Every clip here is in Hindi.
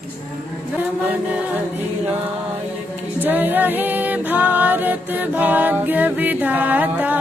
नमन जय हे भारत भाग्य विधाता।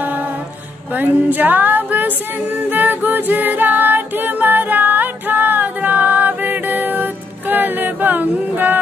पंजाब सिंध गुजरात मराठा द्राविड उत्कल बंगा।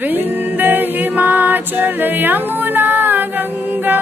विंद हिमाचल यमुना गंगा,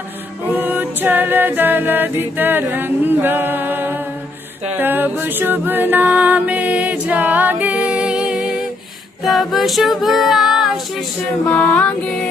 उछल दल तरंगा तब शुभ नामे जा तब शुभ आशीष मांगे।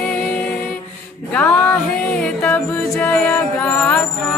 गाहे तब जय गाथा।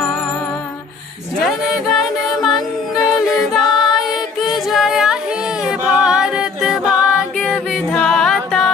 जन गण मंगलदायक जय हे भारत भाग्य विधाता।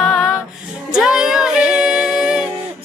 जय हे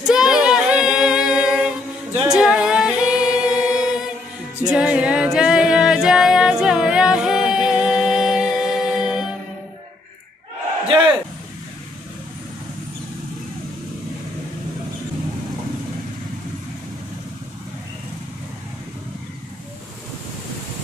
जय हे जय हे, जय जय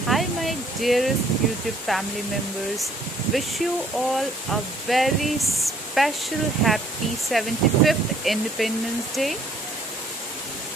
Hi, my dearest YouTube family members. Wish you all a very special happy 75th Independence Day.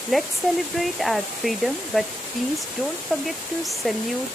Let's celebrate our freedom, but please don't forget to salute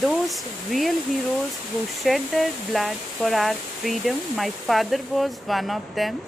those real heroes who shed their blood for our freedom. My father was one of them.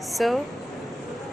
So,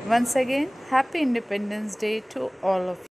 once again, happy Independence Day to all of you.